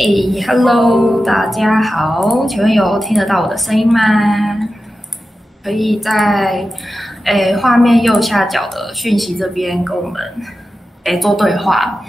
嘿，Hello，大家好，请问有听得到我的声音吗？可以在诶画面右下角的讯息这边跟我们诶做对话。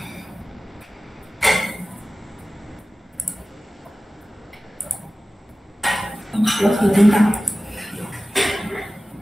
我可以听到。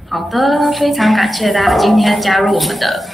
好的，非常感谢大家今天加入我们的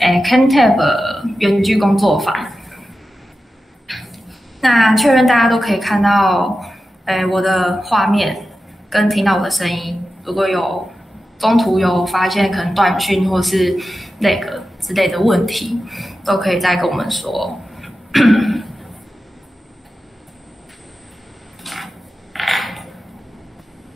诶 CanTab 远距工作坊。那确认大家都可以看到，诶，我的画面跟听到我的声音。如果有中途有发现可能断讯或是那个之类的问题，都可以再跟我们说。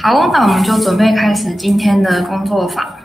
好，那我们就准备开始今天的工作坊。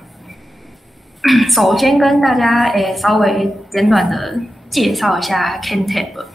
首先跟大家诶稍微简短的。介绍一下 CanTab，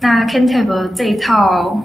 那 CanTab 这一套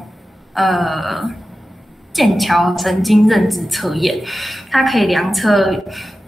呃剑桥神经认知测验，它可以量测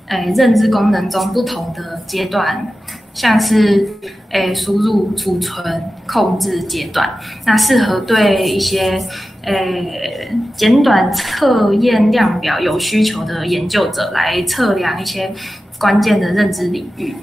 诶认知功能中不同的阶段，像是诶输入、储存、控制阶段，那适合对一些诶简短测验量表有需求的研究者来测量一些关键的认知领域。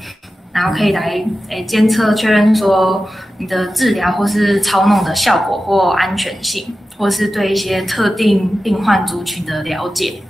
然后可以来诶监测确认说你的治疗或是操弄的效果或安全性，或是对一些特定病患族群的了解。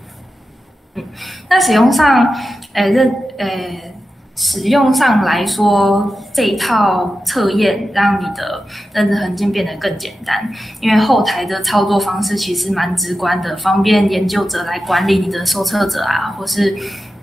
嗯，那使用上诶认诶使用上来说，这一套测验让你的认知痕迹变得更简单，因为后台的操作方式其实蛮直观的，方便研究者来管理你的受测者啊，或是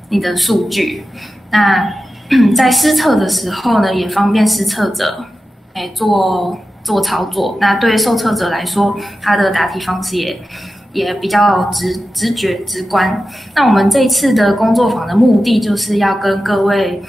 你的数据。那在施测的时候呢，也方便施测者，哎，做做操作。那对受测者来说，他的答题方式也也比较直直觉直观。那我们这次的工作坊的目的，就是要跟各位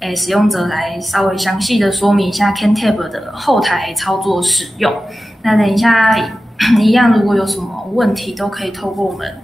哎使用者来稍微详细的说明一下 CanTab 的后台操作使用。那等一下 一样，如果有什么问题，都可以透过我们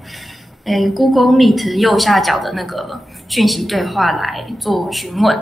哎 Google Meet 右下角的那个。讯息对话来做询问。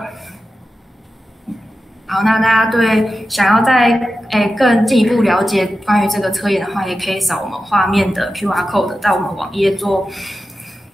好，那大家对想要在诶更进一步了解关于这个测验的话，也可以扫我们画面的 Q R code 到我们网页做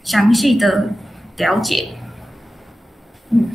详细的了解。嗯。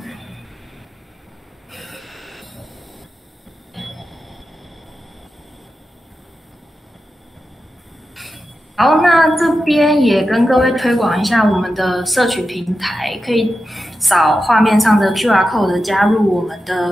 好，那这边也跟各位推广一下我们的社群平台，可以扫画面上的 QR code 加入我们的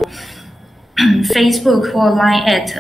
Facebook 或 Line at，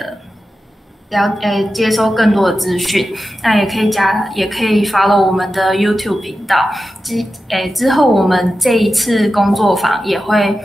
了诶接收更多的资讯。那也可以加，也可以 follow 我们的 YouTube 频道。之诶之后我们这一次工作坊也会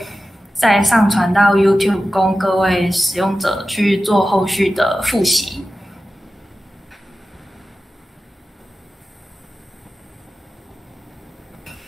再上传到 YouTube，供各位使用者去做后续的复习。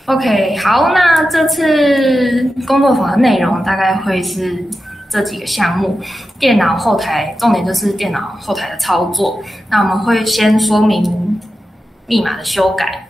OK，好，那这次工作坊的内容大概会是这几个项目：电脑后台，重点就是电脑后台的操作。那我们会先说明密码的修改，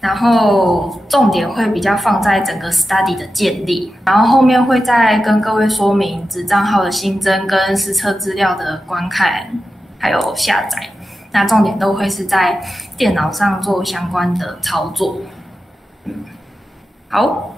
然后重点会比较放在整个 study 的建立，然后后面会再跟各位说明子账号的新增跟实测资料的观看，还有下载。那重点都会是在电脑上做相关的操作。好，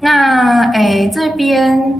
那诶这边，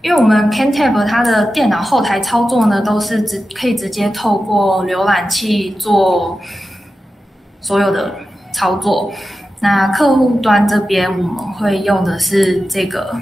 因为我们 CanTab 它的电脑后台操作呢，都是直可以直接透过浏览器做所有的操作。那客户端这边我们会用的是这个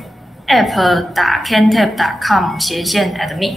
app 打 CanTab.com 斜线 admin。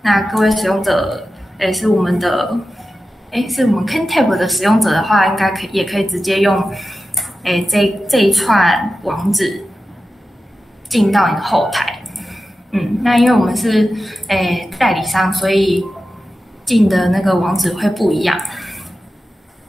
那各位使用者，诶是我们的。哎，是我们 CanTab 的使用者的话，应该可也可以直接用，哎，这这一串网址进到你的后台。嗯，那因为我们是哎代理商，所以进的那个网址会不一样。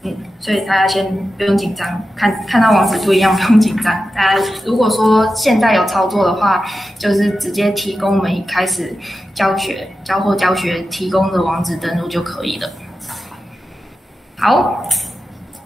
嗯，所以大家先不用紧张，看看到网址不一样不用紧张。大家如果说现在有操作的话，就是直接提供我们一开始教学、教或教学提供的网址登录就可以了。好，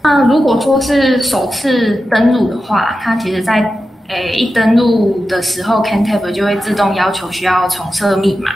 那如果说是首次登录的话，它其实在诶一登录的时候，CanTab 就会自动要求需要重设密码。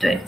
对，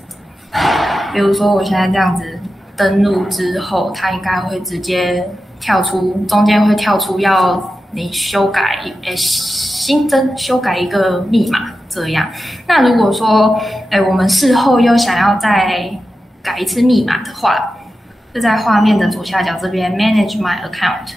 比如说我现在这样子登录之后，它应该会直接跳出，中间会跳出要你修改诶新增修改一个密码这样。那如果说诶我们事后又想要再改一次密码的话，就在画面的左下角这边，Manage my account，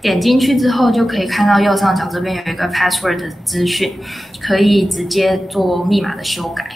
点进去之后就可以看到右上角这边有一个 password 的资讯，可以直接做密码的修改。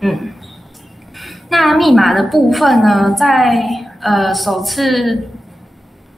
嗯，那密码的部分呢，在呃首次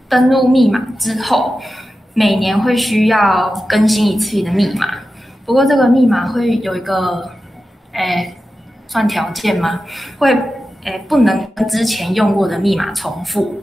登录密码之后，每年会需要更新一次的密码。不过这个密码会有一个，诶，算条件吗？会。诶，不能跟之前用过的密码重复。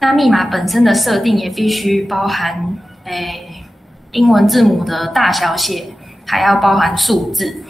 那密码本身的设定也必须包含诶英文字母的大小写，还要包含数字。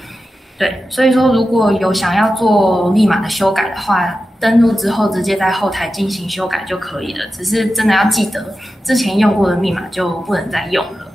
对，所以说如果有想要做密码的修改的话，登录之后直接在后台进行修改就可以了。只是真的要记得，之前用过的密码就不能再用了。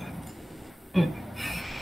嗯，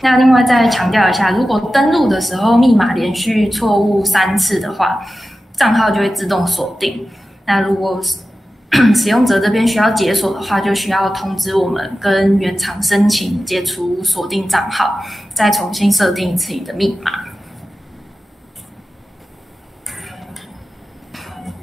那另外再强调一下，如果登录的时候密码连续错误三次的话，账号就会自动锁定。那如果 使用者这边需要解锁的话，就需要通知我们跟原厂申请解除锁定账号，再重新设定一次你的密码。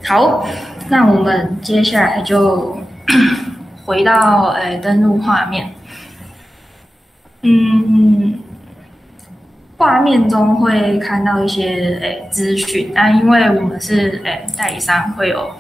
好，那我们接下来就 回到诶登录画面。嗯。画面中会看到一些诶资讯，那因为我们是诶代理商，会有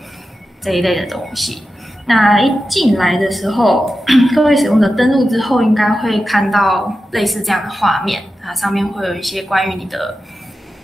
这一类的东西。那一进来的时候，各位使用者登录之后，应该会看到类似这样的画面啊，上面会有一些关于你的，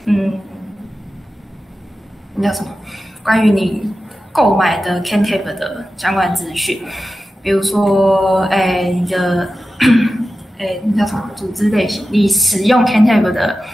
嗯，你叫什么？关于你购买的 CanTap 的相关资讯，比如说诶你的。诶，那叫什么组织类型？你使用 CanTab 的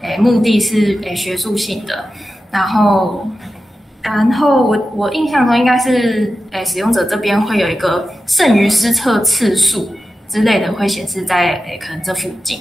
诶目的是诶学术性的，然后然后我我印象中应该是诶使用者这边会有一个剩余失测次数之类的会显示在诶可能这附近，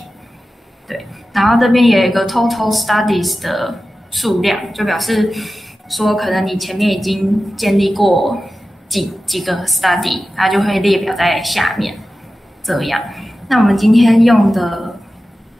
对，然后这边有一个 Total Studies 的数量，就表示说可能你前面已经建立过几几个 study，它就会列表在下面这样。那我们今天用的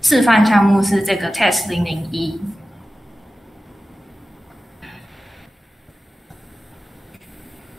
示范项目是这个 Test 零零一。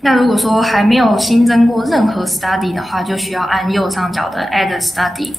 那如果说还没有新增过任何 study 的话，就需要按右上角的 Add Study。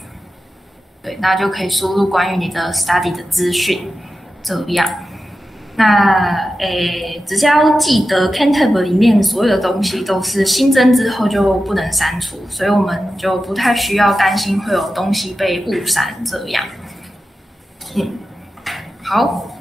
对，那就可以输入关于你的 study 的资讯，这样。那诶，只是要记得，CanTab 里面所有的东西都是新增之后就不能删除，所以我们就不太需要担心会有东西被误删这样。嗯，好，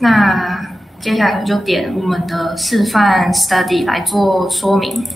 那接下来我就点我们的示范 study 来做说明。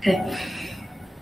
OK，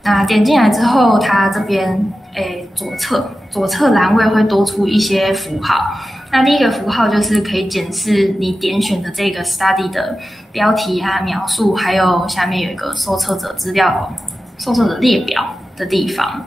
那点进来之后，它这边诶左侧左侧栏位会多出一些符号。那第一个符号就是可以检视你点选的这个 study 的标题啊、描述，还有下面有一个受测者资料、受测者列表的地方。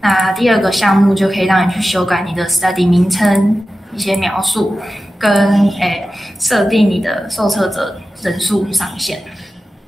那第二个项目就可以让你去修改你的 study 名称、一些描述，跟诶设定你的受测者人数上限。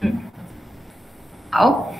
嗯，好，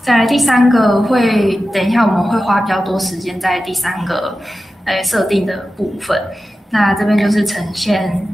再来第三个会等一下我们会花比较多时间在第三个诶设定的部分。那这边就是呈现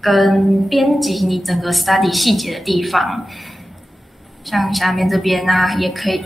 跟编辑你整个 study 细节的地方，像下面这边啊，也可以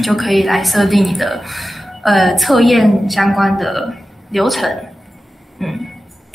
就可以来设定你的呃测验相关的流程，嗯，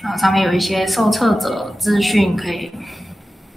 然后上面有一些受测者资讯可以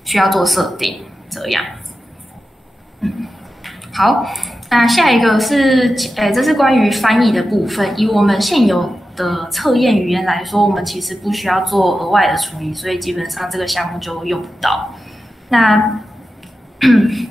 需要做设定，这样，嗯，好，那下一个是，诶，这是关于翻译的部分，以我们现有。的测验语言来说，我们其实不需要做额外的处理，所以基本上这个项目就用不到。那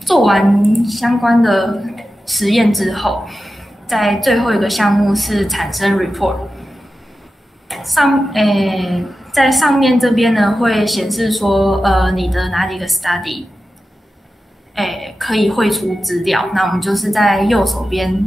做完相关的实验之后，在最后一个项目是产生 report。上诶，在上面这边呢会显示说，呃，你的哪几个 study，诶，可以汇出资料。那我们就是在右手边。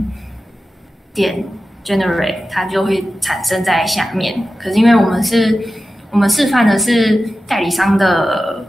点 generate，它就会产生在下面。可是因为我们是，我们示范的是代理商的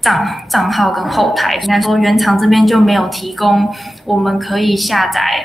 账账号跟后台，应该说原厂这边就没有提供我们可以下载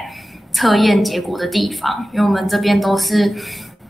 测验结果的地方，因为我们这边都是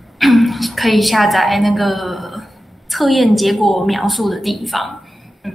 可以下载那个测验结果描述的地方。嗯，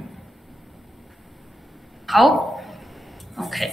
好，OK。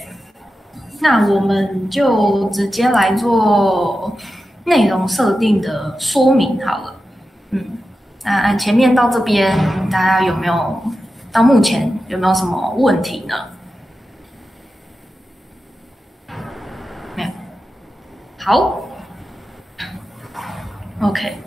那我们就直接来做内容设定的说明好了。嗯，那按前面到这边，大家有没有到目前有没有什么问题呢？没有。好，OK，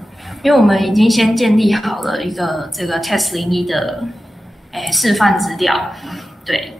因为我们已经先建立好了一个这个 Test 零一的诶示范资料，对。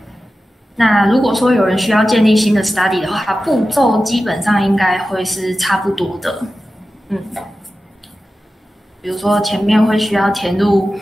那如果说有人需要建立新的 study 的话，步骤基本上应该会是差不多的，嗯，比如说前面会需要填入，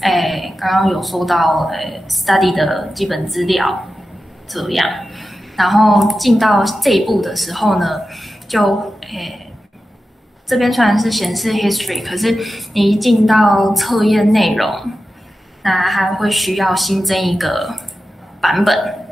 哎，刚刚有说到，哎，study 的基本资料这样，然后进到这一步的时候呢，就，哎，这边虽然是显示 history，可是你一进到测验内容，那还会需要新增一个版本。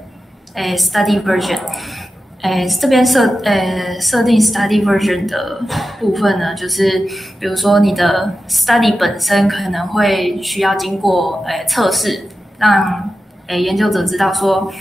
诶，study version，诶，这边设诶设定 study version 的部分呢，就是比如说你的 study 本身可能会需要经过诶测试，让诶研究者知道说，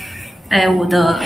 诶我的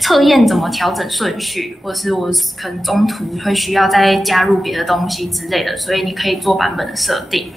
测验怎么调整顺序，或是我可能中途会需要再加入别的东西之类的，所以你可以做版本的设定。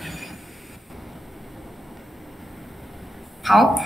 好。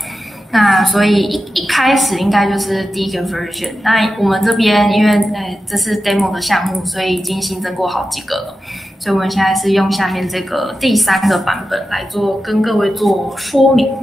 那所以一一开始应该就是第一个 version。那我们这边因为诶这是 demo 的项目，所以已经新增过好几个了。所以我们现在是用下面这个第三个版本来做跟各位做说明。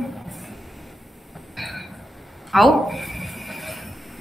好，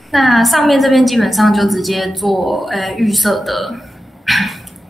那上面这边基本上就直接做诶预设的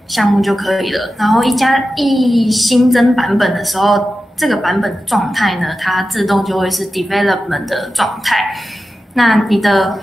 项目就可以了。然后一加一新增版本的时候。这个版本的状态呢，它自动就会是 development 的状态。那你的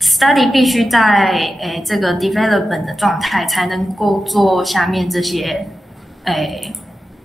study 必须在诶这个 development 的状态，才能够做下面这些诶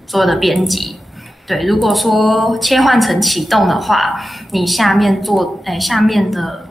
所有的编辑。对，如果说切换成启动的话，你下面做诶下面的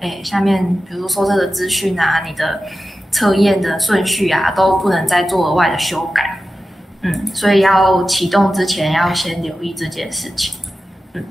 诶下面，比如说这个资讯啊，你的测验的顺序啊，都不能再做额外的修改。嗯，所以要启动之前要先留意这件事情。嗯，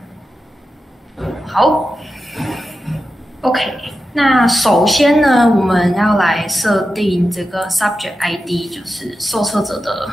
好，OK。那首先呢，我们要来设定这个 subject ID，就是受测者的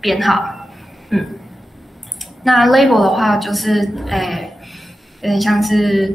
编号。嗯，那 label 的话，就是诶，有点像是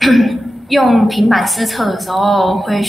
用平板施测的时候会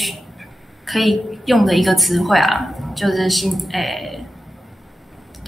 可以用的一个词汇啊，就是新诶。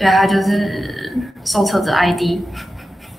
对，它就是受测者 ID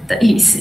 的意思。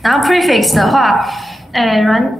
然后 prefix 的话，诶，软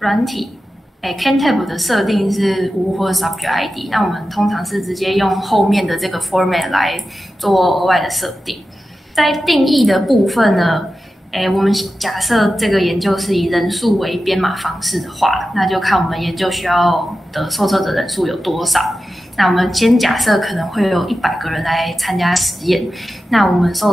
软体，诶，CanTab 的设定是无或 subject ID。那我们通常是直接用后面的这个 format 来做额外的设定。在定义的部分呢，诶，我们假设这个研究是以人数为编码方式的话，那就看我们研究需要的受测者人数有多少。那我们先假设可能会有一百个人来参加实验，那我们受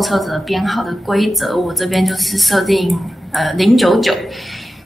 测者编号的规则，我这边就是设定呃零九九。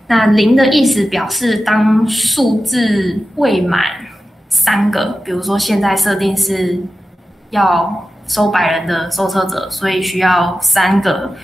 那零的意思表示当数字未满三个，比如说现在设定是要收百人的受测者，所以需要三个，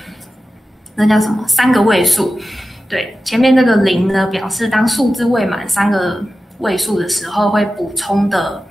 那叫什么？三个位数。对，前面这个零呢，表示当数字未满三个位数的时候会补充的。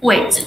位置，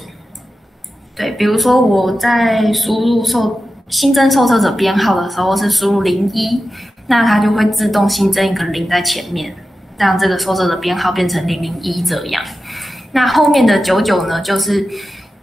对，比如说我在输入受新增受测者编号的时候是输入零一，那它就会自动新增一个零在前面，让这个受测者编号变成零零一这样。那后面的九九呢，就是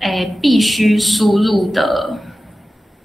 诶必须输入的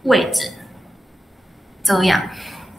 位置，这样，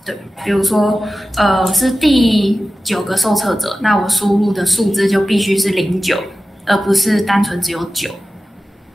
对，比如说呃是第九个受测者，那我输入的数字就必须是零九。而不是单纯只有九，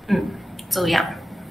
嗯，这样，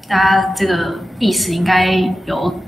大家这个意思应该有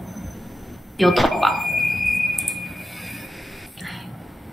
有懂吧？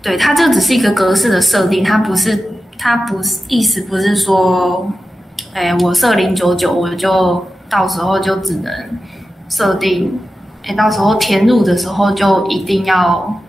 对，它这只是一个格式的设定，它不是它不是意思不是说，哎，我设零九九，我就到时候就只能设定，哎，到时候填入的时候就一定要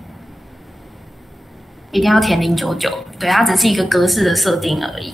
一定要填零九九，对，它只是一个格式的设定而已。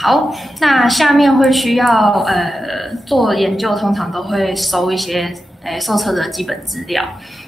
好，那下面会需要呃做研究，通常都会收一些。诶，受测的基本资料。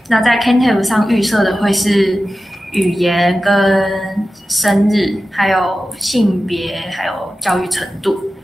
那在 Cantab 上预设的会是语言、跟生日，还有性别，还有教育程度。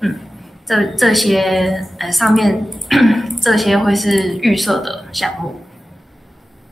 嗯，这这些呃上面 这些会是预设的项目。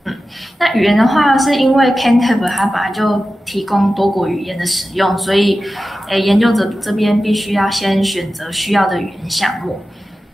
嗯，那语言的话，是因为 Cantab 它本来就提供多国语言的使用，所以诶研究者这边必须要先选择需要的语言项目。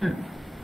嗯。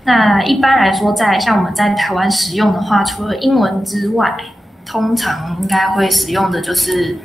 那一般来说，在像我们在台湾使用的话，除了英文之外，通常应该会使用的就是，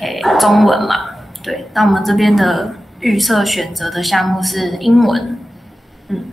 诶，中文嘛。对，那我们这边的预设选择的项目是英文。嗯，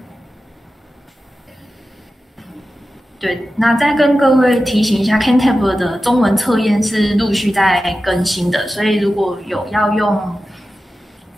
对。那再跟各位提醒一下，Cantab 的中文测验是陆续在更新的，所以如果有要用。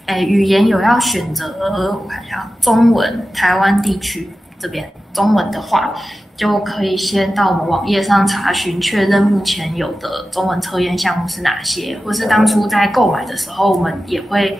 哎，语言有要选择，我看一下，中文台湾地区这边中文的话，就可以先到我们网页上查询，确认目前有的中文测验项目是哪些，或是当初在购买的时候，我们也会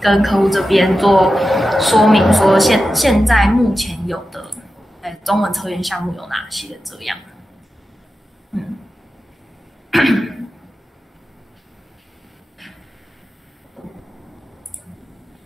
跟客户这边做说明，说现现在目前有的中文测验项目有哪些这样，嗯。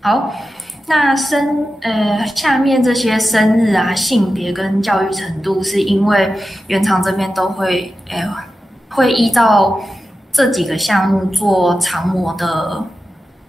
好，那生呃下面这些生日啊、性别跟教育程度，是因为原厂这边都会诶会依照这几个项目做长模的，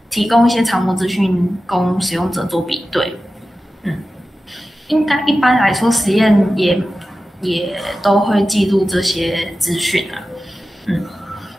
提供一些长模资讯供使用者做比对。应该一般来说实验也也都会记录这些资讯啊。嗯，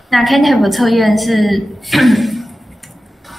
那 Cantab 测验是。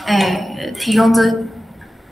哎，提供这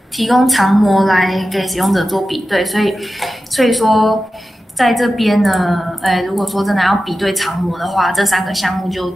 提供长模来给使用者做比对，所以所以说在这边呢，哎，如果说真的要比对长模的话，这三个项目就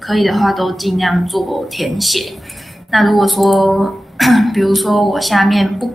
可以的话都尽量做填写。那如果说，比如说我下面不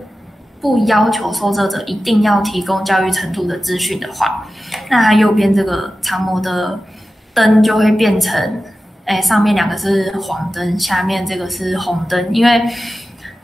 不要求受测者一定要提供教育程度的资讯的话，那它右边这个长模的灯就会变成。哎，上面两个是黄灯，下面这个是红灯，因为，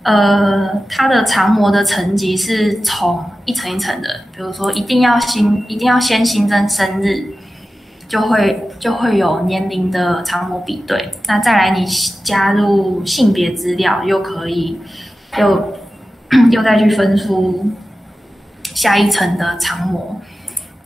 呃，它的长模的层级是从一层一层的，比如说一定要新，一定要先新增生日，就会就会有年龄的长模比对，那再来你加入性别资料，又可以又 又再去分出下一层的长模。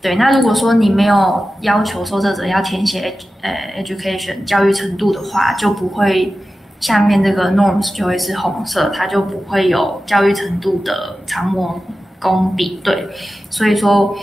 对，那如果说你没有要求受测者要填写呃 education 教育程度的话，就不会下面这个 norms 就会是红色，它就不会有教育程度的长模供比对。所以说，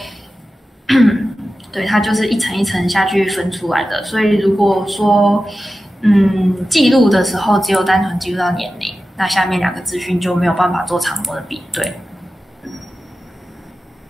对，它就是一层一层下去分出来的。所以如果说嗯记录的时候只有单纯记录到年龄，那下面两个资讯就没有办法做长模的比对。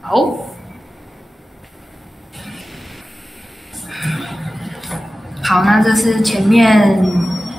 好。好，那这是前面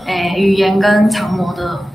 诶语言跟长模的，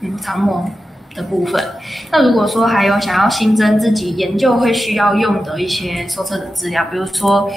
嗯，长模的部分。那如果说还有想要新增自己研究会需要用的一些受测的资料，比如说，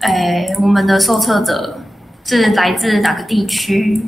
诶我们的受测者是来自哪个地区？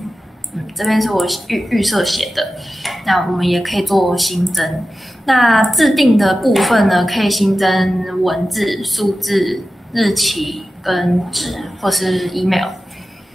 嗯，这边是我预预设写的，那我们也可以做新增。那制定的部分呢，可以新增文字、数字、日期。跟纸或是 email，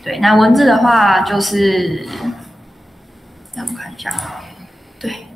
对，那文字的话就是，让我看一下，对，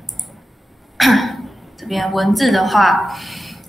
这边文字的话，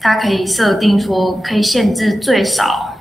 它可以设定说可以限制最少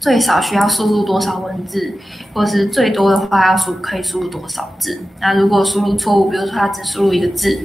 最少需要输入多少文字，或是最多的话要输可以输入多少字。那如果输入错误，比如说他只输入一个字，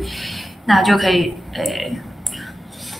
那就可以诶。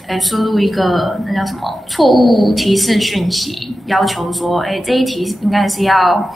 诶，输入一个那叫什么错误提示讯息，要求说，哎，这一题应该是要，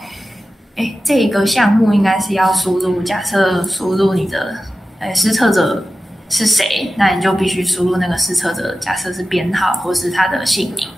哎，这个项目应该是要输入，假设输入你的，诶，施测者是谁，那你就必须输入那个施测者，假设是编号或是他的姓名，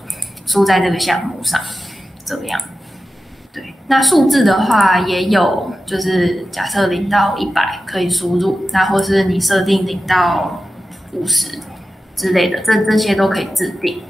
输在这个项目上，这样。对，那数字的话也有，就是假设零到一百可以输入，那或是你设定零到五十之类的，这这些都可以制定。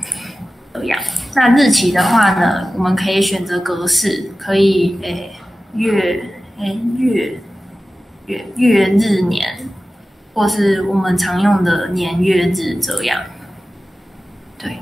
这样，那日期的话呢，我们可以选择格式，可以诶月诶月月月日年，或是我们常用的年月日这样。对，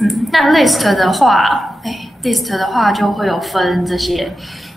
嗯，那 list 的话，哎，list 的话就会有分这些，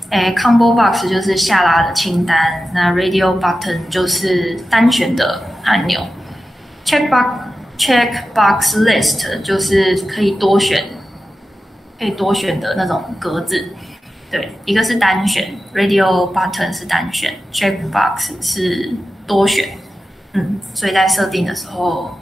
哎，combo box 就是下拉的清单，那 radio button 就是单选的按钮，check box。Checkbox list 就是可以多选，可以多选的那种格子。对，一个是单选，Radio button 是单选，Checkbox 是多选。嗯，所以在设定的时候，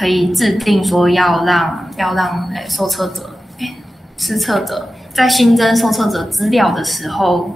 可以制定说要让要让诶受测者诶施测者在新增受测者资料的时候，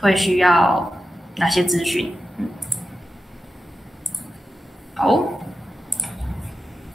会需要哪些资讯？嗯，好。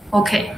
OK，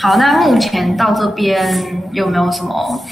好，那目前到这边有没有什么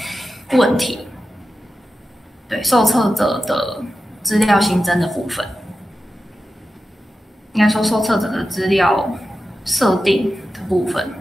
问题？对，受测者的资料新增的部分，应该说受测者的资料设定的部分。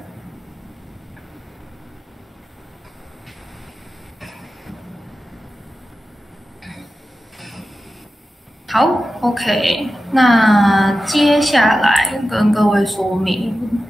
好，OK，那接下来跟各位说明。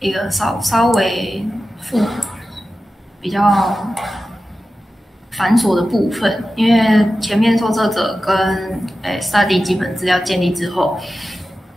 一个稍稍微复比较繁琐的部分，因为前面受测者跟诶 study 基本资料建立之后，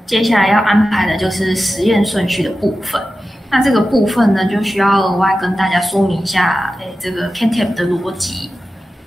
接下来要安排的就是实验顺序的部分。那这个部分呢，就需要额外跟大家说明一下，诶，这个 CanTab 的逻辑，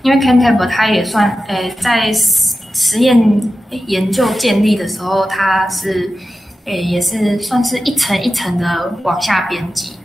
因为 CanTab 它也算诶在实实验研究建立的时候，它是。诶，也是算是一层一层的往下编辑。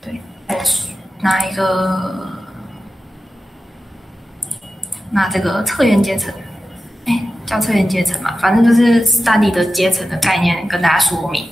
对，拿一个，拿这个测验阶层，叫测验阶层嘛，反正就是 study 的阶层的概念跟大家说明。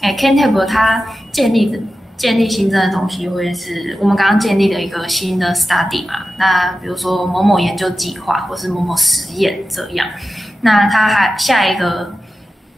哎，CanTab 它建立的建立新增的东西，会是我们刚刚建立的一个新的 study 嘛？那比如说某某研究计划，或是某某实验这样。那它还下一个。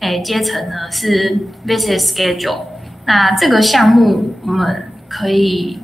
哎，阶层呢是 visit schedule。那这个项目我们可以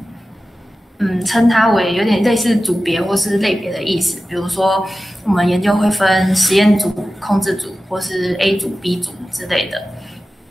嗯称它为有点类似组别或是类别的意思。比如说，我们研究会分实验组、控制组或是 A 组、B 组之类的。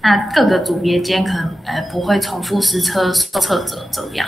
那各个组别间可能呃不会重复实测受测者这样。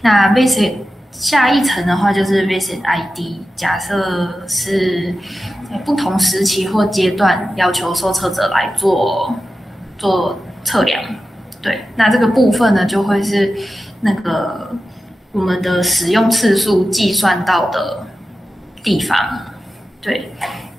那 visit 下一层的话就是 visit ID，假设是不同时期或阶段要求受测者来做做测量，对，那这个部分呢就会是那个我们的使用次数计算到的地方，对，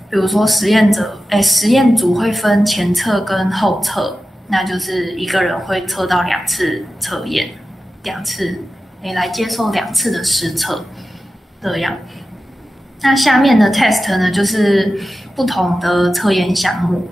比如说实验者，哎，实验组会分前测跟后测，那就是一个人会测到两次测验，两次。你来接受两次的实测，这样。那下面的 test 呢，就是不同的测验项目。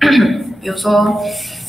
比如说，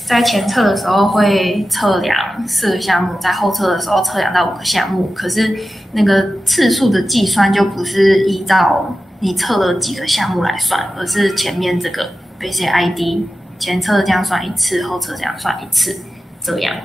在前测的时候会测量四个项目，在后测的时候测量到五个项目。可是那个次数的计算就不是依照你测了几个项目来算，而是前面这个 basic ID 前测这样算一次，后测这样算一次，这样。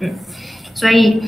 嗯。所以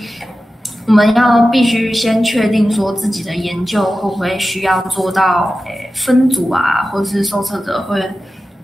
我们要必须先确定说自己的研究会不会需要做到诶分组啊，或是受测者会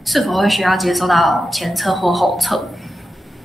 是否会需要接受到前测或后测。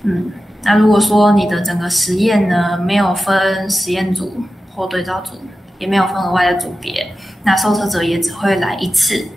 嗯，那如果说你的整个实验呢没有分实验组或对照组，也没有分额外的组别，那受测者也只会来一次，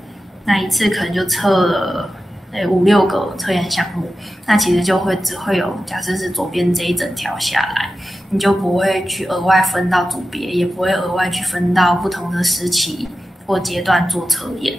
那一次可能就测了。诶，五六个测验项目，那其实就会只会有，假设是左边这一整条下来，你就不会去额外分到组别，也不会额外去分到不同的时期或阶段做测验，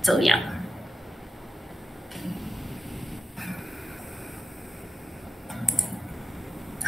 这样。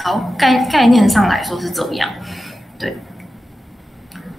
好，概概念上来说是这样，对。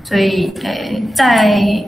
所以，诶，在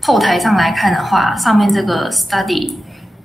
后台上来看的话，上面这个 study。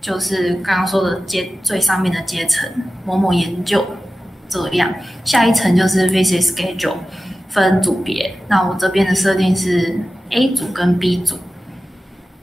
就是刚刚说的阶最上面的阶层，某某研究这样。下一层就是 visit schedule 分组别，那我这边的设定是 A 组跟 B 组。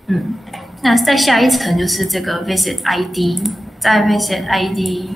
嗯，那再下一层就是这个 visit ID，在 visit ID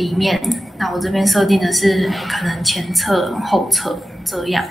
里面，那我这边设定的是可能前侧、后侧这样。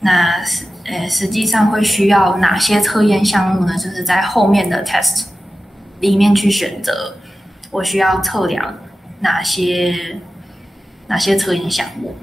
那实呃实际上会需要哪些测验项目呢？就是在后面的 test 里面去选择，我需要测量哪些哪些测验项目。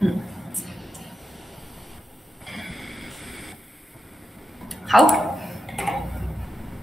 嗯，好，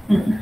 嗯，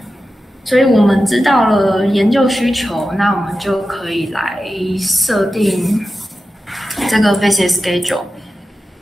所以我们知道了研究需求，那我们就可以来设定这个 visit schedule。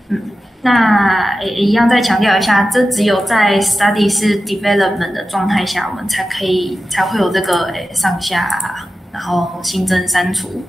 嗯，那也一样再强调一下，这只有在 study 是 development 的状态下，我们才可以才会有这个诶上下，然后新增、删除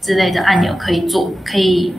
之类的按钮可以做，可以。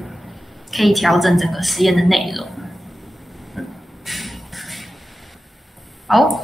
可以调整整个实验的内容。好，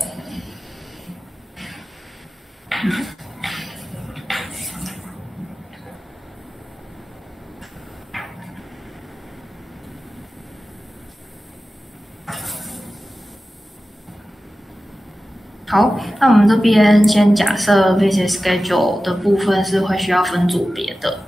好，那我们这边先假设 visit schedule 的部分是会需要分组别的，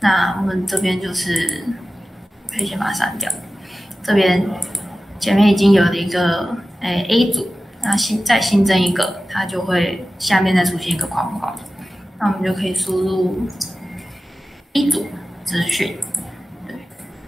那我们这边就是。可以先把它删掉。这边前面已经有了一个诶 A 组，那新再新增一个，它就会下面再出现一个框框。那我们就可以输入 A 组资讯。对，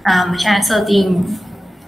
那我们现在设定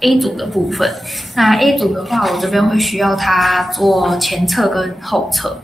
A 组的部分。那 A 组的话，我这边会需要它做前侧跟后侧。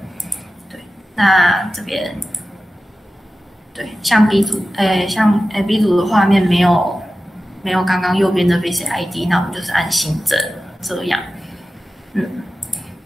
对，那这边对，像 B 组，诶，像诶 B 组的画面没有。没有刚刚右边的 visit ID，那我们就是按新增这样。嗯，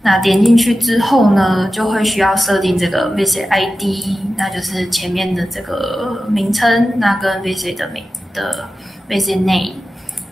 那点进去之后呢，就会需要设定这个 visit ID，那就是前面的这个名称，那跟 visit 的名的 visit name。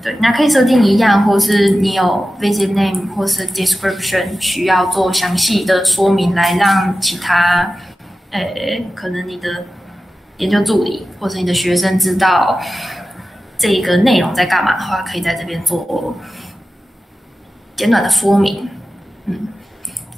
对，那可以设定一样，或是你有 visit name 或是 description 需要做详细的说明，来让其他，诶，可能你的研究助理或者你的学生知道。这个内容在干嘛的话，可以在这边做简短的说明。嗯，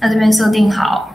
那这边设定好，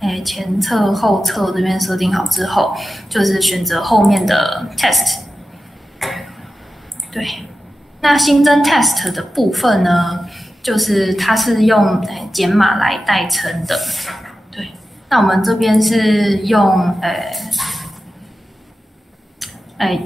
哎，前侧、后侧这边设定好之后，就是选择后面的 test。对，那新增 test 的部分呢，就是它是用哎减码来代称的。对，那我们这边是用哎哎。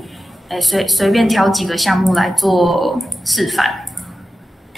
哎，随随便挑几个项目来做示范。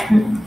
嗯，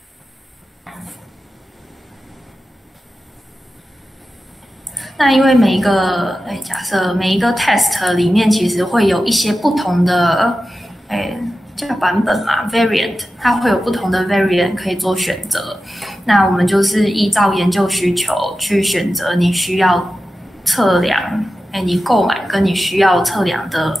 那因为每一个哎，假设每一个 test 里面其实会有一些不同的哎叫版本嘛，variant，它会有不同的 variant 可以做选择。那我们就是依照研究需求去选择你需要测量。哎，你购买跟你需要测量的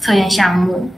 测验项目，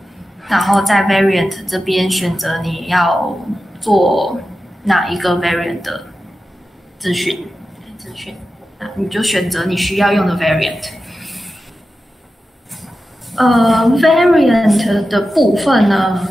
然后在 variant 这边选择你要做哪一个 variant 的资讯资讯，那你就选择你需要用的 variant。呃，variant 的部分呢，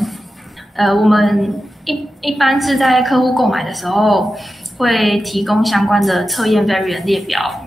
呃，我们一一般是在客户购买的时候会提供相关的测验 variant 列表。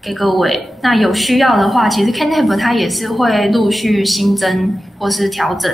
给各位，那有需要的话，其实 Cantab 它也是会陆续新增或是调整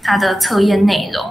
它的测验内容，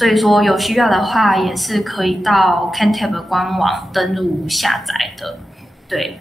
所以说有需要的话，也是可以到 Cantab 官网登录下载的。对，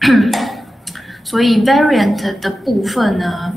所以 Variant 的部分呢，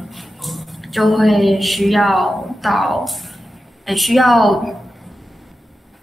就会需要到，诶，需要。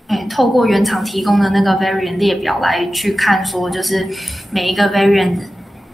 哎，透过原厂提供的那个 variant 列表来去看，说就是每一个 variant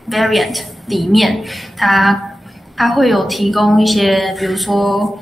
variant 里面，它它会有提供一些，比如说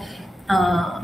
呃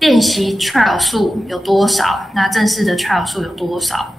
练习 trial 数有多少，那正式的 trial 数有多少，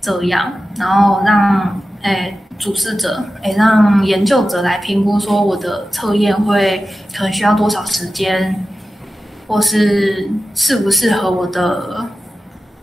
这样，然后让哎主事者哎让研究者来评估说我的测验会可能需要多少时间，或是适不适合我的。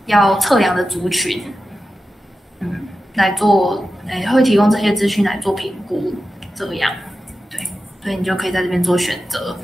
要测量的族群，嗯，来做，哎，会提供这些资讯来做评估，这样，对，所以你就可以在这边做选择。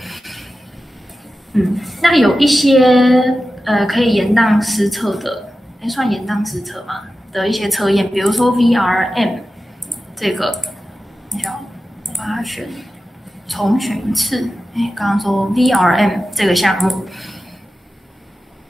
嗯，那有一些呃可以延宕施测的，哎，算延宕施测吗？的一些测验，比如说 VRM 这个，你想把它选，重选一次。哎，刚刚说 VRM 这个项目，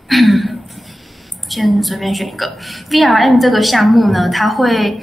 先随便选一个 VRM 这个项目呢，它会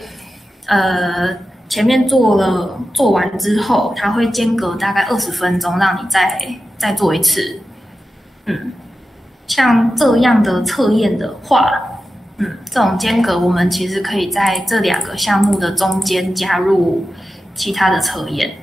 呃前面做了做完之后，它会间隔大概二十分钟，让你再再做一次。嗯，像这样的测验的话，嗯，这种间隔我们其实可以在这两个项目的中间加入其他的测验。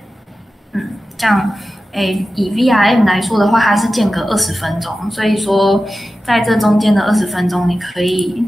嗯，这样。诶，以 V R M 来说的话，它是间隔二十分钟，所以说在这中间的二十分钟，你可以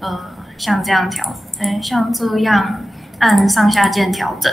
呃像这样调，诶像这样按上下键调整，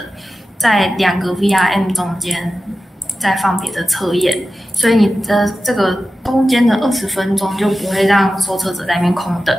在两个 V R M 中间再放别的测验，所以你的这个中间的二十分钟就不会让收车者在那边空等，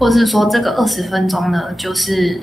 或是说这个二十分钟呢，就是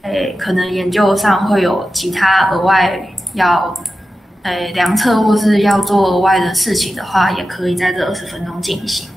诶可能研究上会有其他额外要。诶，量测或是要做额外的事情的话，也可以在这二十分钟进行。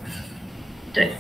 对，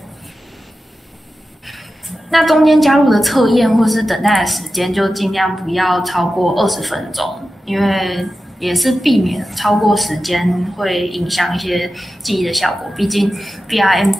那中间加入的测验或是等待的时间，就尽量不要超过二十分钟，因为也是避免超过时间会影响一些记忆的效果。毕竟 V R M，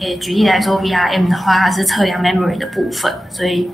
呃，举例来说，V R M 的话，它是测量 memory 的部分，所以。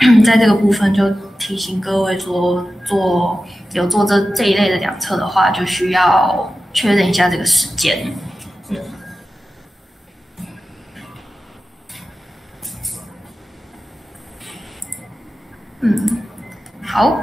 在这个部分就提醒各位说，做有做这这一类的两侧的话，就需要确认一下这个时间。嗯，嗯，好，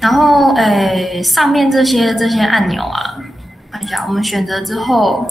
然后，诶，上面这些这些按钮啊，看一下，我们选择之后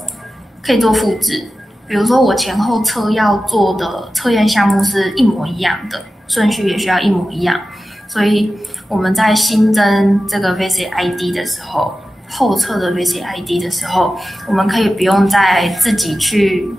可以做复制。比如说，我前后测要做的测验项目是一模一样的，顺序也需要一模一样，所以我们在新增这个 VC ID 的时候，后测的 VC ID 的时候，我们可以不用再自己去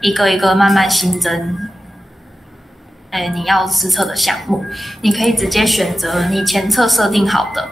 一个一个慢慢新增，哎，你要实测的项目，你可以直接选择你前测设定好的，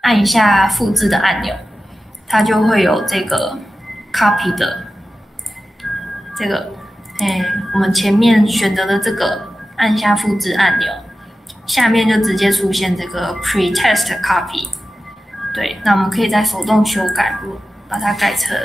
按一下复制的按钮，它就会有这个 copy 的。这个，哎，我们前面选择的这个，按下复制按钮，下面就直接出现这个 pre-test copy。对，那我们可以在手动修改，把它改成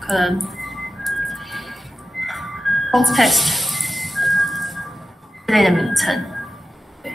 可能 post test 之类的名称。对，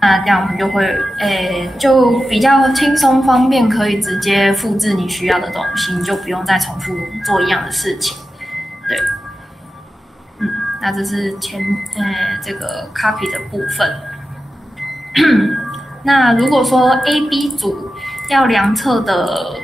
那这样我们就会，哎，就比较轻松方便，可以直接复制你需要的东西，你就不用再重复做一样的事情。对，嗯，那这是前呃这个 copy 的部分。那如果说 A、B 组要量测的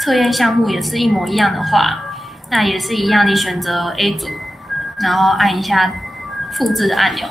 测验项目也是一模一样的话，那也是一样，你选择 A 组，然后按一下复制的按钮，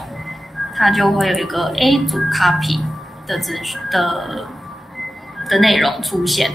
它就会有一个 A 组 copy 的资讯的的内容出现。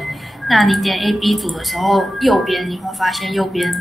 那你点 A、B 组的时候，右边你会发现右边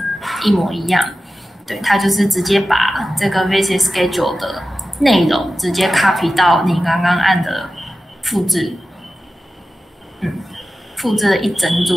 一模一样，对，它就是直接把这个 visit schedule 的内容直接 copy 到你刚刚按的复制，嗯，复制了一整组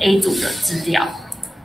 A 组的资料，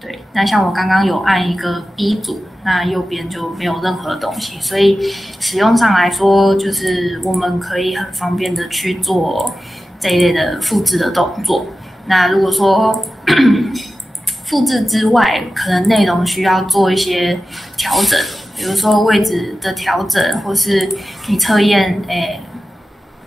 对，那像我刚刚有按一个 B 组，那右边就没有任何东西，所以使用上来说，就是我们可以很方便的去做这一类的复制的动作。那如果说 复制之外，可能内容需要做一些调整，比如说位置的调整，或是你测验诶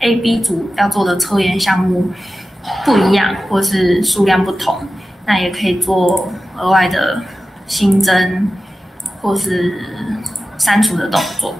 A、B 组要做的测验项目不一样，或是数量不同，那也可以做额外的新增或是删除的动作。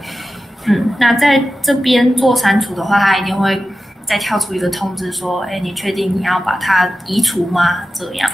嗯，那在这边做删除的话，它一定会。再跳出一个通知说：“哎，你确定你要把它移除吗？”这样，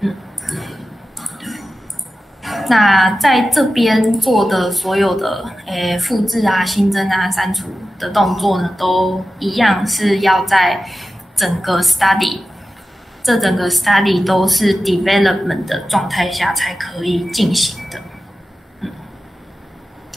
嗯，那在这边做的所有的诶复制啊、新增啊、删除的动作呢，都一样是要在整个 study 这整个 study 都是 development 的状态下才可以进行的。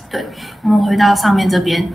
对，我们回到上面这边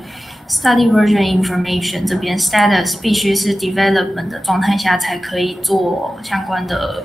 ，study version information 这边 status 必须是 development 的状态下才可以做相关的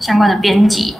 相关的编辑。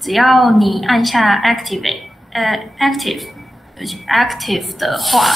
只要你按下 activate，呃，active，而且 active 的话。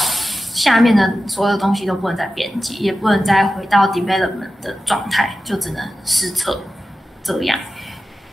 下面的所有东西都不能再编辑，也不能再回到 development 的状态，就只能实测这样。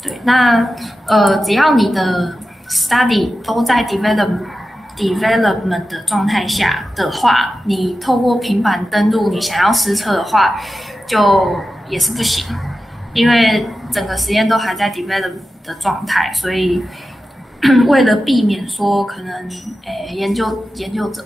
对，那呃，只要你的 study 都在 develop development 的状态下的话，你透过平板登录，你想要实测的话，就也是不行，因为整个实验都还在 develop 的状态，所以 为了避免说可能诶研究研究者。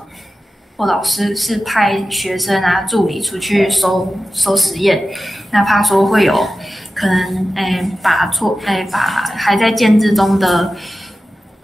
或老师是派学生啊助理出去收收实验，那怕说会有可能诶把错诶把还在建制中的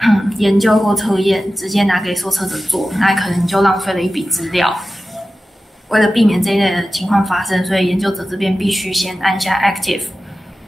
研究或测验直接拿给受测者做，那可能就浪费了一笔资料。为了避免这一类的情况发生，所以研究者这边必须先按下 Active。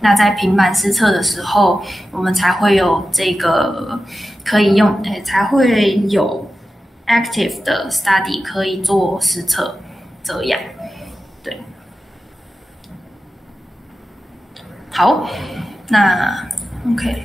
那在平板试测的时候，我们才会有这个可以用诶才会有。active 的 study 可以做实测，这样，对，好，那 OK，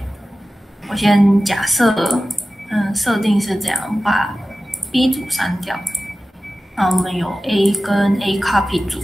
我先假设，嗯，设定是这样，把 B 组删掉，那我们有 A 跟 A copy 组，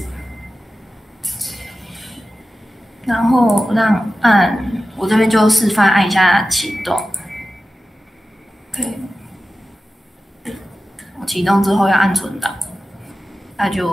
然后让按我这边就示范按一下启动，OK。启动之后要按存档，那就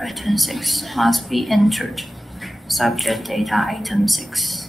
item six must be entered subject data item six。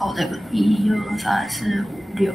哦，这个一二三四五六，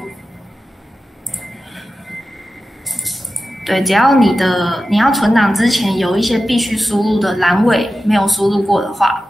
对，只要你的你要存档之前有一些必须输入的栏位没有输入过的话。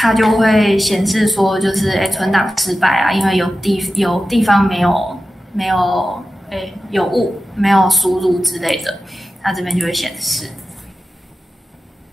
它就会显示说，就是哎，存档失败啊，因为有地有地方没有没有哎有误没有输入之类的，它这边就会显示。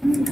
嗯，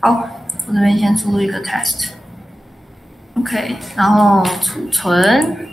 好，我这边先输入一个 OK，然后储存，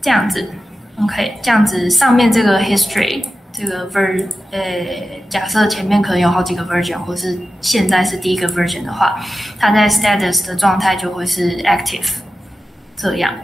这样子，OK，这样子上面这个 history。这个 ver 呃，假设前面可能有好几个 version，或是现在是第一个 version 的话，它在 status 的状态就会是 active，这样。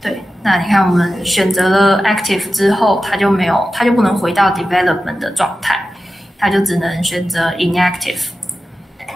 对，那你看我们选择了 active 之后，它就没有，它就不能回到 development 的状态，它就只能选择 inactive。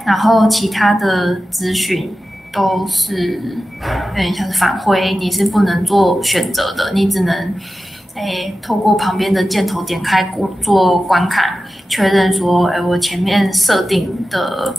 然后其他的资讯都是有点像是返回，你是不能做选择的，你只能。哎，透过旁边的箭头点开做观看，确认说，哎，我前面设定的，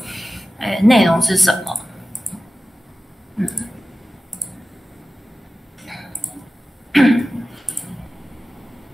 哎，内容是什么？嗯，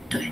对，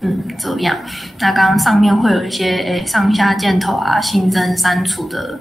嗯，这样。那刚刚上面会有一些，哎，上下箭头啊，新增、删除的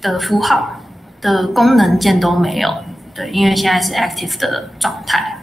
的符号的功能键都没有。对，因为现在是 active 的状态。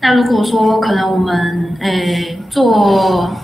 那如果说可能我们诶做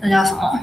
那叫什么，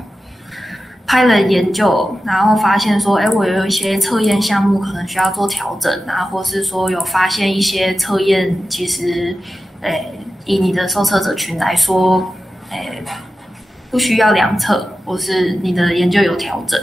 拍了研究，然后发现说，哎，我有一些测验项目可能需要做调整啊，或是说有发现一些测验其实，诶以你的受测者群来说，诶不需要量测，或是你的研究有调整，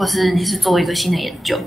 或是你是做一个新的研究。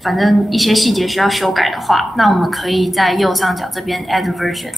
反正一些细节需要修改的话，那我们可以在右上角这边 add version，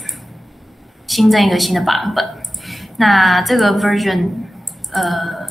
新增一个新的版本。那这个 version，呃，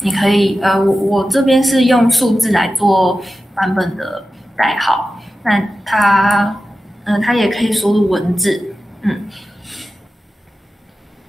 你可以，呃，我我这边是用数字来做版本的代号。那它，嗯，它也可以输入文字，嗯。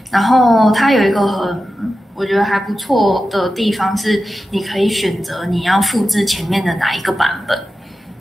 然后它有一个很。我觉得还不错的地方是，你可以选择你要复制前面的哪一个版本。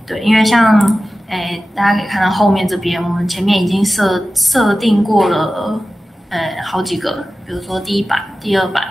对，因为像，诶，大家可以看到后面这边，我们前面已经设设定过了，呃，好几个，比如说第一版、第二版。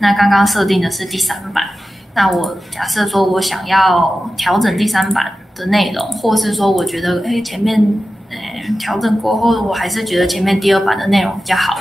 那刚刚设定的是第三版。那我假设说我想要调整第三版的内容，或是说我觉得，哎，前面，诶，调整过后，我还是觉得前面第二版的内容比较好，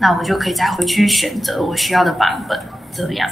那我就可以再回去选择我需要的版本，这样，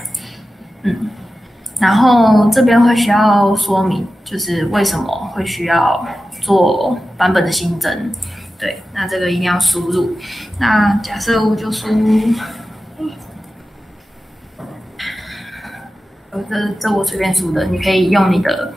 嗯，然后这边会需要说明，就是为什么会需要做版本的新增，对，那这个一定要输入，那假设我就输，呃，这这我随便输的，你可以用你的。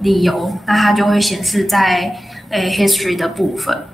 理由，那它就会显示在诶 history 的部分，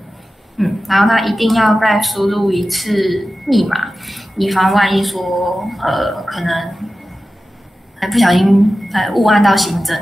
嗯，然后他一定要再输入一次密码，以防万一说呃可能还不小心呃误按到新增，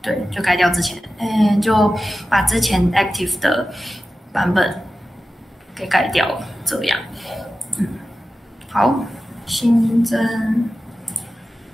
对，就改掉之前，嗯，就把之前 active 的版本给改掉，这样，嗯，好，新增。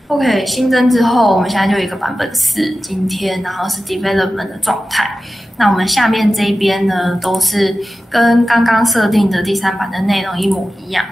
OK，新增之后，我们现在就有一个版本四，今天然后是 development 的状态。那我们下面这一边呢，都是跟刚刚设定的第三版的内容一模一样。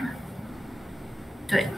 对，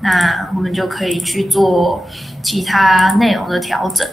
那我们就可以去做其他内容的调整。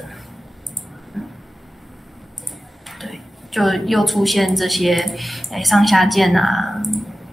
对，就又出现这些哎上下键啊，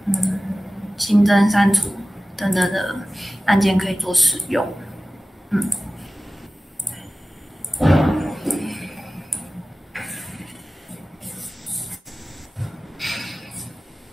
嗯，新增、删除等等的按键可以做使用。嗯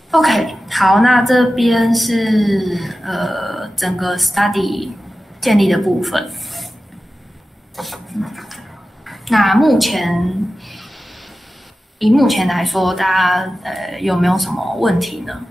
，OK，好，那这边是呃整个 study 建立的部分。那目前以目前来说，大家呃有没有什么问题呢？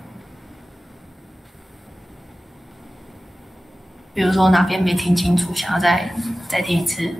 比如说哪边没听清楚，想要再再听一次，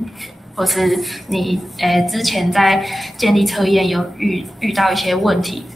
或是你诶之前在建立测验有遇遇到一些问题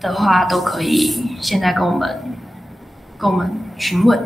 的话，都可以现在跟我们跟我们询问。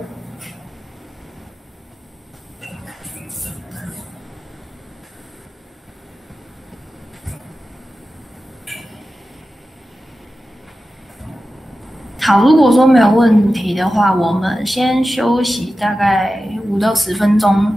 好，如果说没有问题的话，我们先休息大概五到十分钟，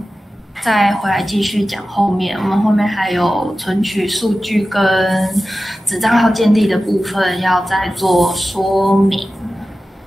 再回来继续讲后面。我们后面还有存取数据跟子账号建立的部分要再做说明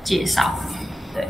介绍。对，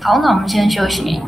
好，那我们先休息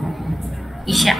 一下。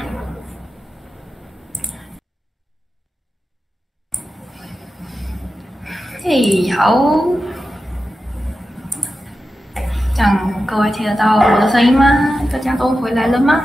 嘿，好。这样各位听得到我的声音吗？大家都回来了吗？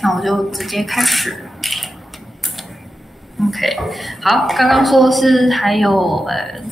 那我就直接开始。OK，好，刚刚说是还有呃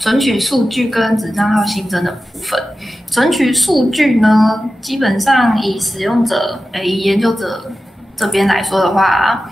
存取数据跟子账号新增的部分。存取数据呢，基本上以使用者诶以研究者这边来说的话。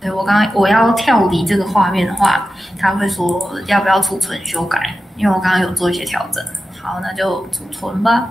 对我刚刚我要跳离这个画面的话，他会说要不要储存修改？因为我刚刚有做一些调整。好，那就储存吧。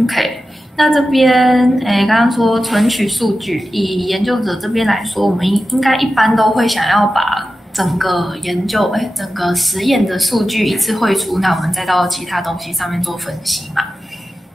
OK，那这边诶，刚刚说存取数据，以研究者这边来说，我们应应该一般都会想要把整个研究诶，整个实验的数据一次汇出，那我们再到其他东西上面做分析嘛？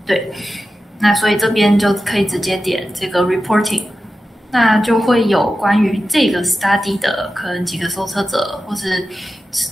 对，那所以这边就可以直接点这个 reporting。那就会有关于这个 study 的可能几个受测者或是实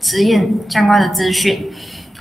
实验相关的资讯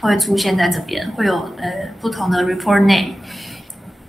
会出现在这边，会有呃不同的 report name，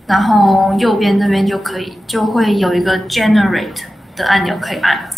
然后右边这边就可以就会有一个 generate 的按钮可以按，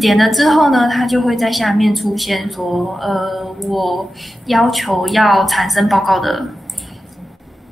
点了之后呢，它就会在下面出现说呃我要求要产生报告的。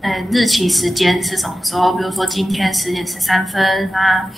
嗯，日期时间是什么时候？比如说今天十点十三分，那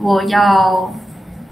我要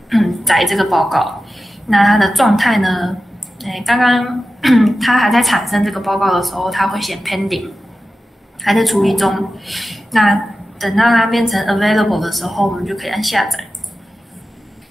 嗯载这个报告。那它的状态呢？哎，刚刚 它还在产生这个报告的时候，它会显 pending，还在处理中。那等到它变成 available 的时候，我们就可以按下载。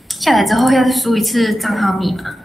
下载之后要再输一次账号密码。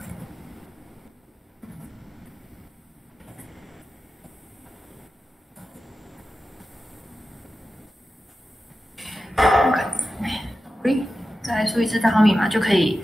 再输一次账号密码就可以，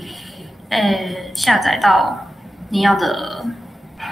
呃，下载到你要的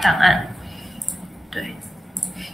档案。对，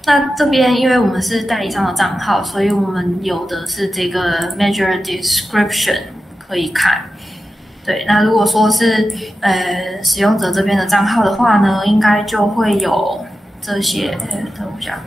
那这边因为我们是代理商的账号，所以我们有的是这个 Measure Description 可以看。对，那如果说是呃使用者这边的账号的话呢，应该就会有这些，等我下，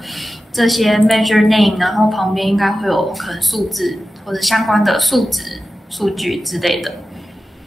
这些 Measure Name，然后旁边应该会有可能数字或者相关的数值、数据之类的。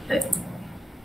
对，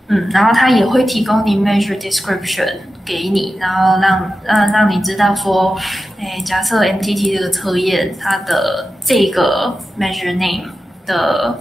嗯，然后它也会提供你 Measure Description 给你，然后让让让你知道说，哎，假设 MTT 这个测验它的这个 Measure Name 的。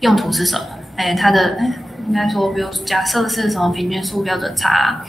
用途是什么？哎，它的应该说，比如假设是什么平均数、标准差，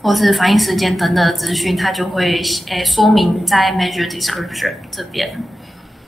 或是反应时间等等资讯，它就会哎说明在 measure description 这边。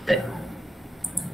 对，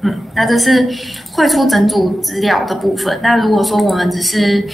嗯，那这是绘出整组资料的部分。那如果说我们只是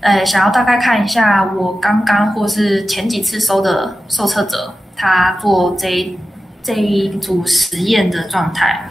呃想要大概看一下我刚刚或是前几次收的受测者他做这这一组实验的状态。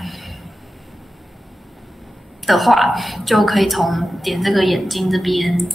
的话，就可以从点这个眼睛这边，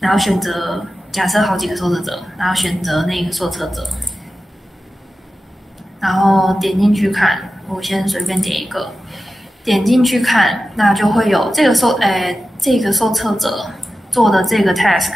然后选择假设好几个受测者，然后选择那个受测者，然后点进去看。我先随便点一个，点进去看，那就会有这个受诶这个受测者做的这个 task。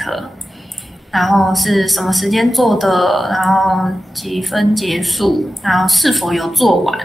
然后是什么时间做的？然后几分结束？然后是否有做完？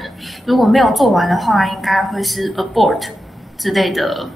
如果没有做完的话，应该会是 abort 之类的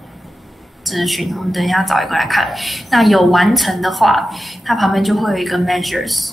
咨询。我们等一下找一个来看。那有完成的话，它旁边就会有一个 measures，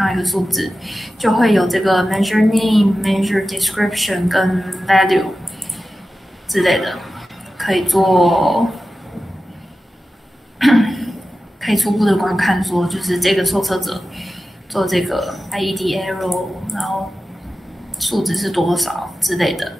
那一个数字，就会有这个 measure name、measure description 跟 value 之类的，可以做。可以初步的观看，说就是这个受测者做这个 IED error，然后数值是多少之类的。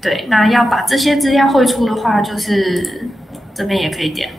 对，那要把这些资料汇出的话，就是这边也可以点，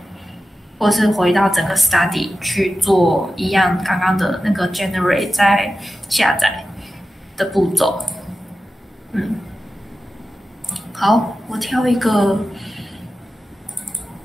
或是回到整个 study 去做一样刚刚的那个 generate 在下载的步骤。嗯，好，我挑一个。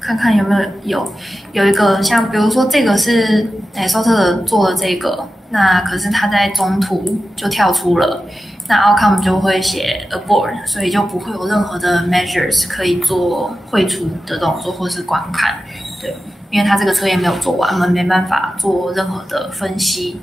看看有没有有有一个像，比如说这个是诶，收车者做的这个，那可是他在中途就跳出了，那 outcome 就会写 abort，所以就不会有任何的 measures 可以做绘出的动作或是观看，对，因为他这个测验没有做完，我们没办法做任何的分析，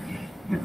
嗯，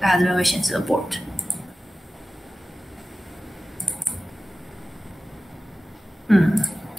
大家这边会显示 abort，嗯。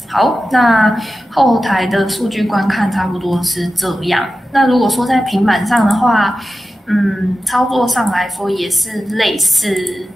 好，那后台的数据观看差不多是这样。那如果说在平板上的话，嗯，操作上来说也是类似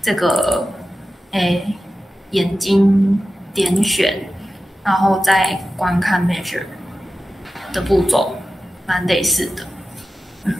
这个，诶，眼睛点选，然后再观看 measure 的步骤，蛮类似的。嗯，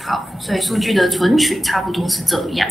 好，所以数据的存取差不多是这样。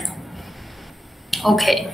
OK。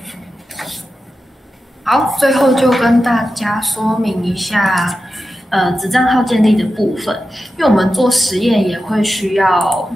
好，最后就跟大家说明一下，呃，子账号建立的部分，因为我们做实验也会需要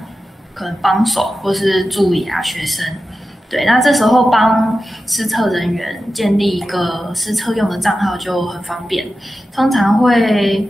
可能帮手或是助理啊，学生，对，那这时候帮施测人员建立一个施测用的账号就很方便，通常会，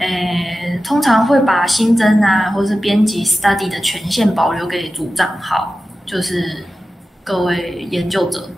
呃，通常会把新增啊，或是编辑 study 的权限保留给主账号，就是各位研究者。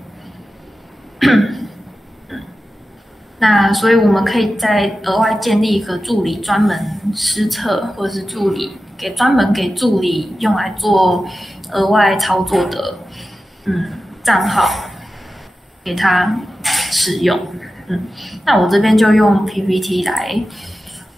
那所以我们可以再额外建立一个助理，专门施测，或者是助理给专门给助理用来做额外操作的，嗯，账号给他使用。嗯，那我这边就用 PPT 来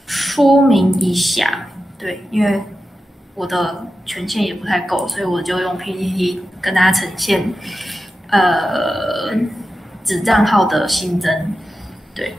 说明一下，对，因为我的权限也不太够，所以我就用 PPT 跟大家呈现，呃，子账号的新增。对，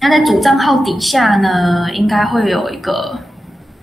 那在主账号底下呢，应该会有一个，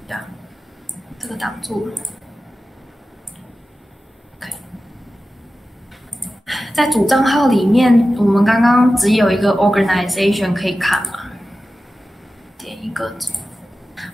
对啊，这个挡住了。在主账号里面，我们刚刚只有一个 organization 可以看嘛？一个，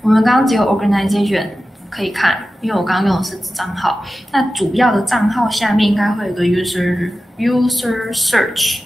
我们刚刚只有 organization 可以看，因为我刚刚用的是子账号。那主要的账号下面应该会有个 user user search。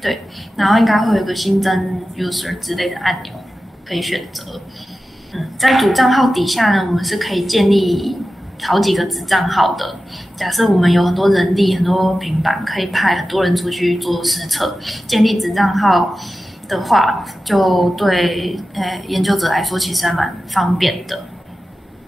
对，然后应该会有个新增 user 之类的按钮可以选择。嗯，在主账号底下呢，我们是可以建立好几个子账号的。假设我们有很多人力、很多平板，可以派很多人出去做实测，建立子账号的话，就对诶研究者来说其实还蛮方便的。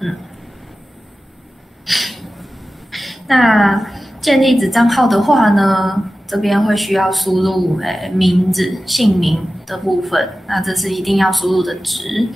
嗯，那建立子账号的话呢？这边会需要输入诶名字、姓名的部分，那这是一定要输入的值。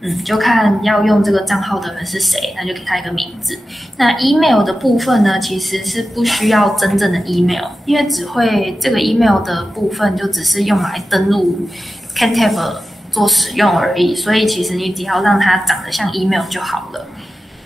嗯，就看要用这个账号的人是谁，那就给他一个名字。那 email 的部分呢，其实是不需要真正的 email，因为只会这个 email 的部分就只是用来登录 Cantab 做使用而已，所以其实你只要让它长得像 email 就好了。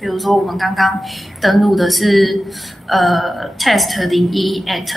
比如说我们刚刚登录的是呃 test 零一 at。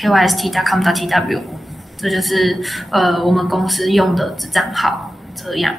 kyst.com.tw，这就是呃我们公司用的子账号，这样。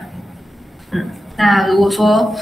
嗯，那如果说，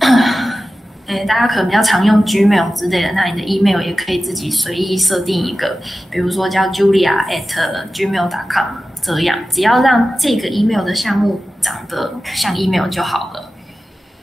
哎，大家可能比较常用 Gmail 之类的，那你的 email 也可以自己随意设定一个，比如说叫 Julia at gmail.com，这样，只要让这个 email 的项目长得像 email 就好了。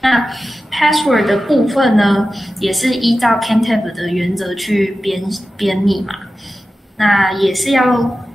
那 password 的部分呢，也是依照 Cantab 的原则去编编密码。那也是要，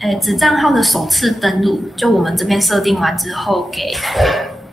诶，子账号的首次登录，就我们这边设定完之后，给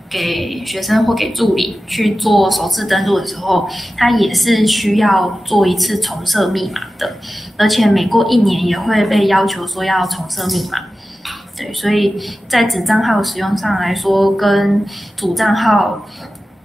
给学生或给助理去做首次登录的时候，他也是需要做一次重设密码的，而且每过一年也会被要求说要重设密码。对，所以在子账号使用上来说，跟主账号，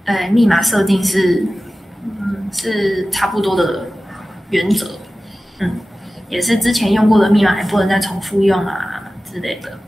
呃，密码设定是，嗯，是差不多的原则，嗯。也是之前用过的密码，也不能再重复用啊之类的。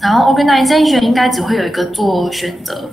然后 organization 应该只会有一个做选择，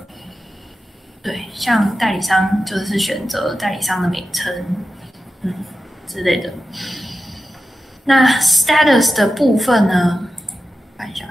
对，像代理商就是选择代理商的名称，嗯之类的。那 status 的部分呢？看一下。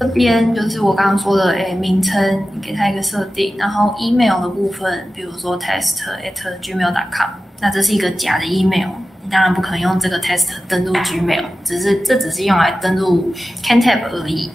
这边就是我刚刚说的，哎，名称给他一个设定，然后 email 的部分，比如说 test at gmail.com，那这是一个假的 email，你当然不可能用这个 test 登录 gmail，只是这只是用来登录 Cantab 而已。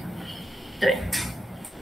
对，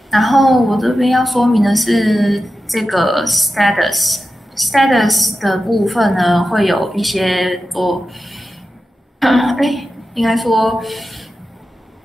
然后我这边要说明的是这个 status，status 的部分呢，会有一些我，哎，应该说。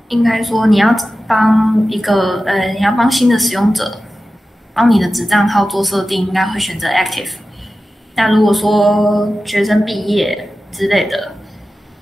应该说，你要帮一个呃，你要帮新的使用者，帮你的子账号做设定，应该会选择 active。那如果说学生毕业之类的，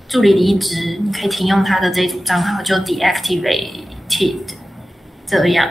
助理离职，你可以停用他的这组账号，就 deactivated 这样。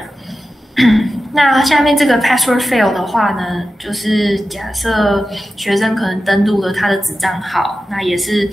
那下面这个 password fail 的话呢，就是假设学生可能登录了他的子账号，那也是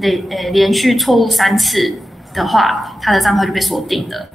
连呃连续错误三次。的话，他的账号就被锁定了。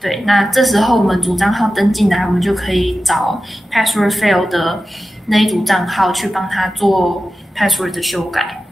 对，那这时候我们主账号登进来，我们就可以找 password fail 的那一组账号去帮他做 password 的修改。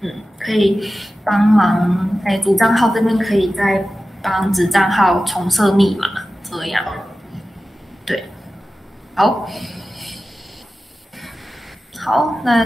嗯，可以帮忙。哎，主账号这边可以再帮子账号重设密码，这样。对，好，好，那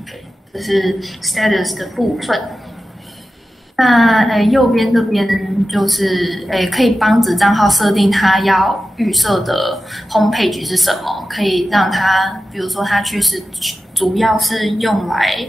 OK，这是 status 的部分。那诶，右边这边就是诶，可以帮子账号设定他要预设的 home page 是什么，可以让他，比如说他去是主要是用来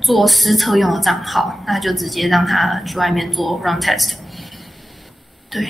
做实测用的账号，那就直接让他去外面做 run test。对，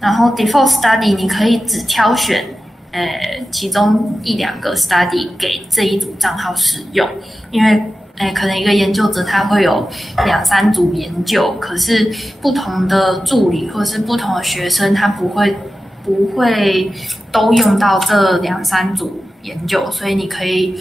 然后 default study 你可以只挑选诶其中一两个 study 给这一组账号使用，因为。哎，可能一个研究者他会有两三组研究，可是不同的助理或者是不同的学生，他不会不会都用到这两三组研究，所以你可以，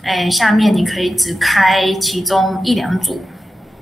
哎，下面你可以只开其中一两组，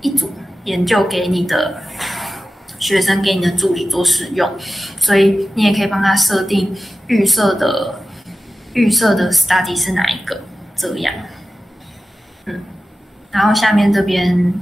一组研究给你的学生，给你的助理做使用，所以你也可以帮他设定预设的预设的 study 是哪一个，这样，嗯。然后下面这边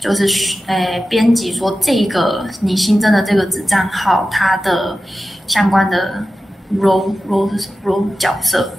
就是诶，编辑说这个你新增的这个子账号，它的相关的 role role role 角色，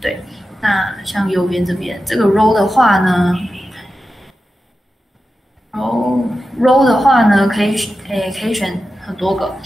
对。那像右边这边这个 role 的话呢，然后 role 的话呢，可以诶可以选很多个，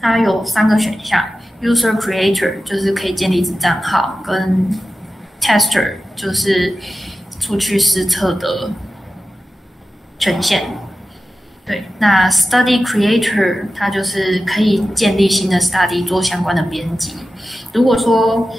它有三个选项：user creator 就是可以建立子账号，跟 tester 就是出去实测的权限。对，那 study creator 它就是可以建立新的 study 做相关的编辑。如果说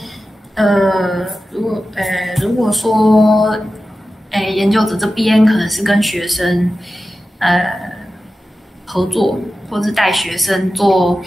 呃，如果呃，如果说，诶，研究者这边可能是跟学生呃合作，或是带学生做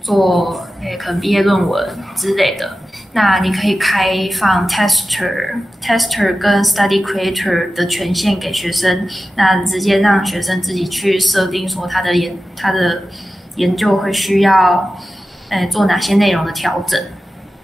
做诶，可能毕业论文之类的，那你可以开放 tester tester 跟 study creator 的权限给学生，那直接让学生自己去设定说他的研他的研究会需要诶做哪些内容的调整。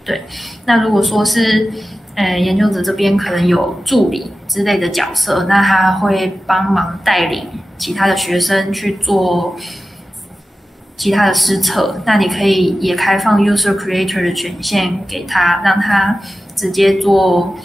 对，那如果说是，呃，研究者这边可能有助理之类的角色，那他会帮忙带领其他的学生去做其他的施测。那你可以也开放 user creator 的权限给他，让他直接做，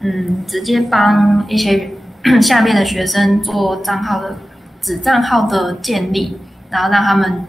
嗯，直接帮一些 下面的学生做账号的子账号的建立，然后让他们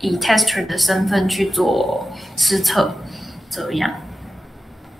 以 tester 的身份去做施测。这样，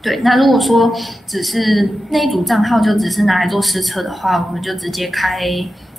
对。那如果说只是那一组账号就只是拿来做实测的话，我们就直接开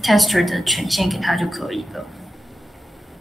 tester 的权限给他就可以了。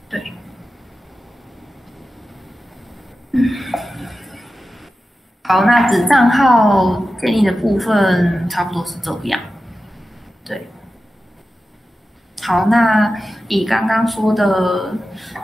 对，嗯，好，那子账号建立的部分差不多是这样。对，好，那以刚刚说的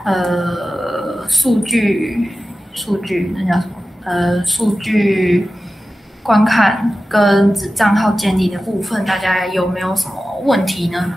呃数据。数据那叫什么？呃，数据观看跟子账号建立的部分，大家有没有什么问题呢？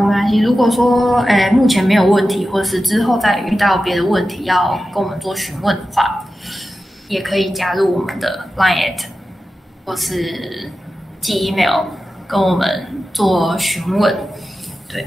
没关系。如果说，诶，目前没有问题，或是之后再遇到别的问题要跟我们做询问的话，也可以加入我们的 Line，或是寄 email 跟我们做询问。对，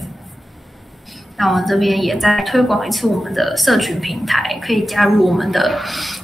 那我们这边也再推广一次我们的社群平台，可以加入我们的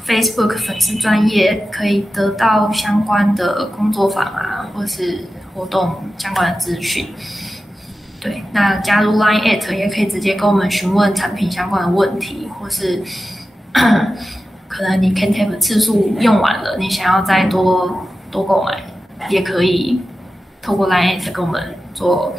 Facebook 粉丝专业，可以得到相关的工作坊啊，或是活动相关的资讯。对，那加入 Line at 也可以直接跟我们询问产品相关的问题，或是 可能你 Can Tap 次数用完了，你想要再多多购买，也可以透过 Line at 跟我们做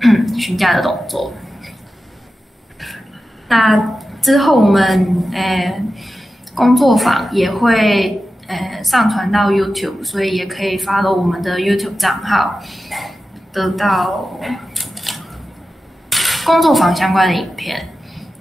询价的动作。那之后我们诶工作坊也会诶上传到 YouTube，所以也可以发到我们的 YouTube 账号，得到。工作坊相关的影片，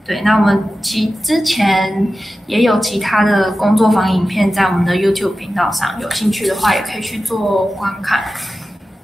对，那我们其之前也有其他的工作坊影片在我们的 YouTube 频道上，有兴趣的话也可以去做观看。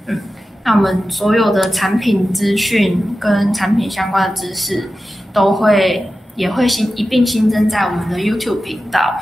嗯，那我们所有的产品资讯跟产品相关的知识都会也会新一并新增在我们的 YouTube 频道。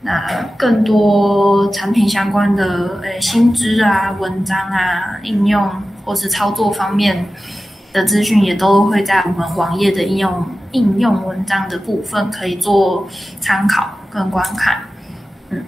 那更多产品相关的诶新知啊、文章啊、应用或是操作方面。的资讯也都会在我们网页的应用应用文章的部分可以做参考跟观看。嗯，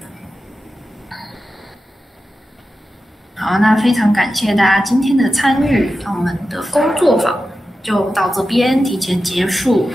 好，那非常感谢大家今天的参与，那我们的工作坊就到这边提前结束。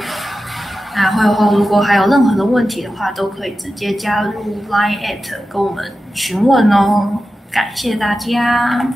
那会后如果还有任何的问题的话，都可以直接加入 Line at 跟我们询问哦。感谢大家。